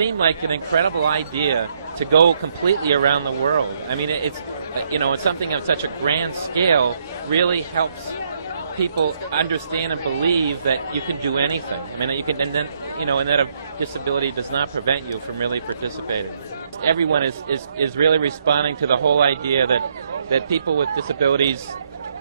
seemed like an incredible idea to go completely around the world. I mean, it's you know, it's something on such a grand scale really helps people understand and believe that you can do anything. I mean, you can, and then you know, and that a disability does not prevent you from really participating. Everyone is is, is really responding to the whole idea that that people with disabilities,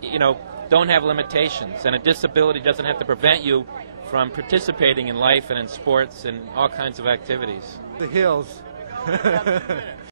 you know, don't have limitations, and a disability doesn't have to prevent you from participating in life and in sports and all kinds of activities. The hills.